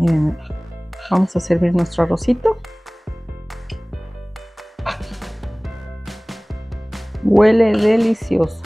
Miren, vamos a servir nuestro arrocito. Huele delicioso.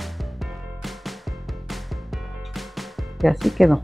Y así quedó.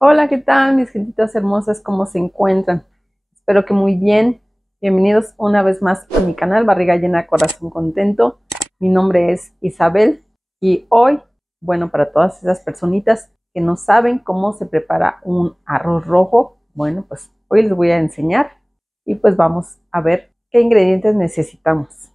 Hola, ¿qué tal mis gentitas hermosas? ¿Cómo se encuentran? Espero que muy bien. Bienvenidos una vez más a mi canal Barriga Llena, Corazón Contento. Mi nombre es Isabel y hoy, bueno, para todas esas personitas que no saben cómo se prepara un arroz rojo, bueno, pues hoy les voy a enseñar y pues vamos a ver qué ingredientes necesitamos.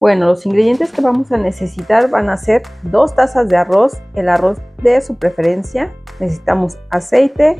Bueno, los ingredientes que vamos a necesitar van a ser dos tazas de arroz, el arroz de su preferencia. Necesitamos aceite,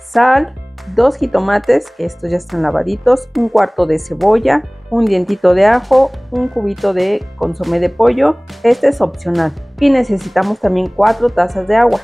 sal, dos jitomates, que estos ya están lavaditos, un cuarto de cebolla, un dientito de ajo, un cubito de consomé de pollo. Este es opcional. Y necesitamos también cuatro tazas de agua.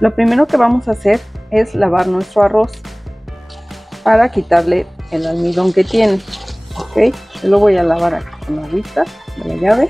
Lo primero que vamos a hacer es lavar nuestro arroz para quitarle el almidón que tiene. Ok, lo voy a lavar aquí con la agüita de la llave.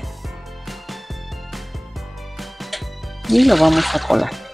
Y lo vamos a colar.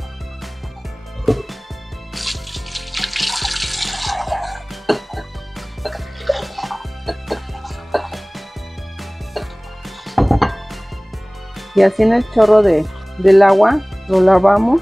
Y así en el chorro de, del agua lo lavamos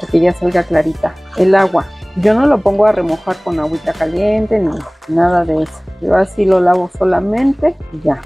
para que ya salga clarita el agua. Yo no lo pongo a remojar con agüita caliente ni nada de eso. Yo así lo lavo solamente y ya.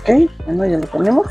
Ok bueno ya lo tenemos.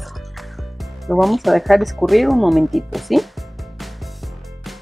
Lo vamos a dejar escurrir un momentito ¿sí?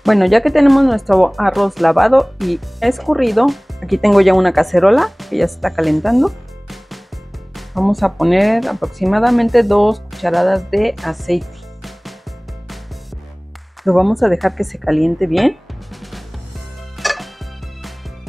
bueno ya que tenemos nuestro arroz lavado y escurrido aquí tengo ya una cacerola que ya se está calentando. Vamos a poner aproximadamente dos cucharadas de aceite. Lo vamos a dejar que se caliente bien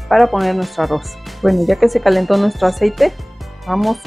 para poner nuestro arroz. Bueno ya que se calentó nuestro aceite vamos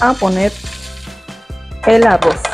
a poner el arroz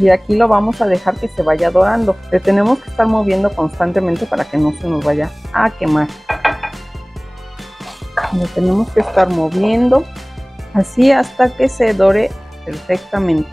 y aquí lo vamos a dejar que se vaya dorando. Le tenemos que estar moviendo constantemente para que no se nos vaya a quemar. Lo tenemos que estar moviendo así hasta que se dore perfectamente.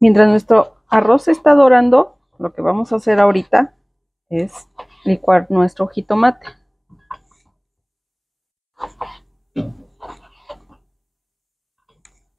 Mientras nuestro arroz está dorando lo que vamos a hacer ahorita es licuar nuestro jitomate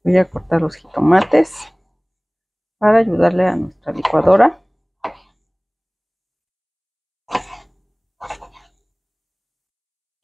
voy a cortar los jitomates para ayudarle a nuestra licuadora.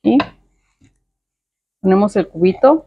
Y ponemos el cubito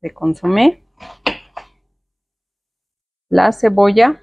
de consomé, la cebolla,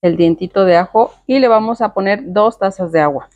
el dientito de ajo y le vamos a poner dos tazas de agua.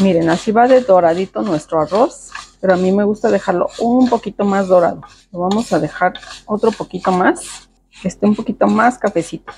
Miren, así va de doradito nuestro arroz, pero a mí me gusta dejarlo un poquito más dorado. Lo vamos a dejar otro poquito más que esté un poquito más cafecito.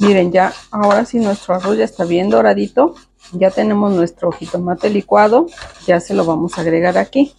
Miren, ya ahora sí nuestro arroz ya está bien doradito. Ya tenemos nuestro jitomate licuado. Ya se lo vamos a agregar aquí.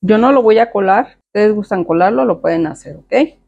Yo no lo voy a colar. Ustedes gustan colarlo, lo pueden hacer, ¿ok?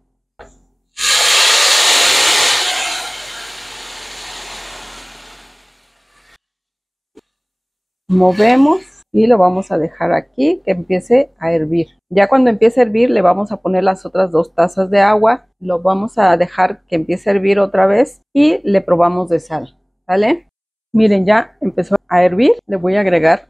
Movemos y lo vamos a dejar aquí que empiece a hervir. Ya cuando empiece a hervir le vamos a poner las otras dos tazas de agua, lo vamos a dejar que empiece a hervir otra vez y le probamos de sal, ¿vale? Miren, ya empezó a hervir, le voy a agregar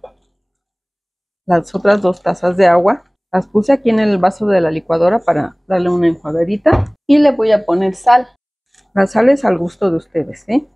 las otras dos tazas de agua. Las puse aquí en el vaso de la licuadora para darle una enjuagadita y le voy a poner sal. La sal es al gusto de ustedes, ¿sí?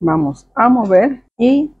Vamos a mover y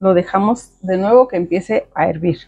lo dejamos de nuevo que empiece a hervir.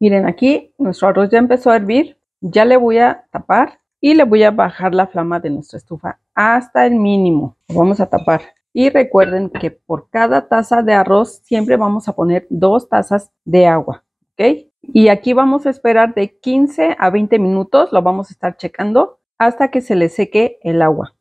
Miren aquí nuestro arroz ya empezó a hervir, ya le voy a tapar y le voy a bajar la flama de nuestra estufa hasta el mínimo. Lo vamos a tapar. Y recuerden que por cada taza de arroz siempre vamos a poner dos tazas de agua, ¿ok? Y aquí vamos a esperar de 15 a 20 minutos, lo vamos a estar checando hasta que se le seque el agua.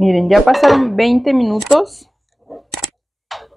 Miren, ya pasaron 20 minutos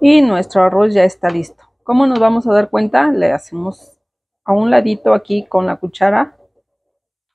y nuestro arroz ya está listo. ¿Cómo nos vamos a dar cuenta? Le hacemos a un ladito aquí con la cuchara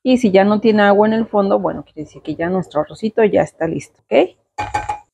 Y si ya no tiene agua en el fondo, bueno, quiere decir que ya nuestro arrocito ya está listo, ¿ok?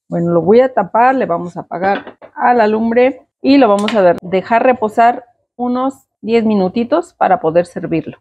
Bueno, lo voy a tapar, le vamos a apagar a la lumbre y lo vamos a dejar reposar unos 10 minutitos para poder servirlo.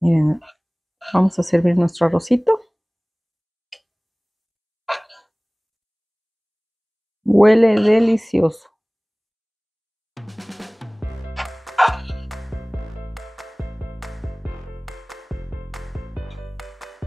Miren, vamos a servir nuestro arrocito. Huele delicioso.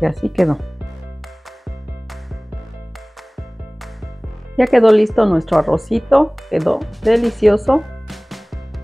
Y así quedó. Ya quedó listo nuestro arrocito, quedó delicioso.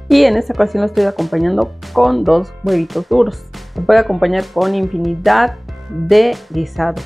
Y en esta ocasión lo estoy acompañando con dos huevitos duros. Se puede acompañar con infinidad de guisados.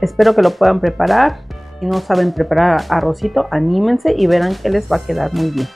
Espero que lo puedan preparar. No saben preparar arrocito, anímense y verán que les va a quedar muy bien.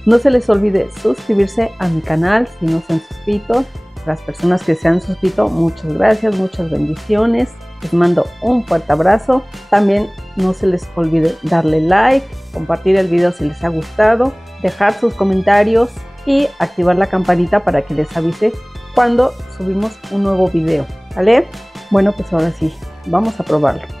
No se les olvide suscribirse a mi canal si no se han suscrito. Las personas que se han suscrito, muchas gracias, muchas bendiciones. Les mando un fuerte abrazo. También no se les olvide darle like, compartir el video si les ha gustado, dejar sus comentarios y activar la campanita para que les avise cuando subimos un nuevo video. ¿Vale? Bueno, pues ahora sí, vamos a probarlo.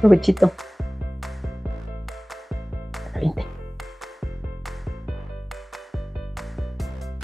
Provechito.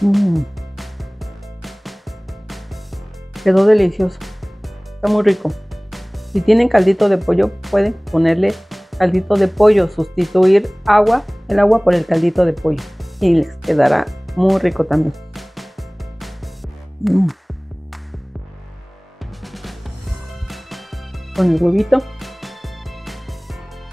Mm. Quedó delicioso. Está muy rico. Si tienen caldito de pollo, pueden ponerle caldito de pollo, sustituir agua, el agua por el caldito de pollo. Y les quedará muy rico también. Mm. Con el huevito.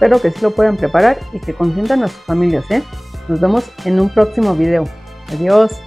Espero que sí lo puedan preparar y que consientan a sus familias, ¿eh? Nos vemos en un próximo video. Adiós.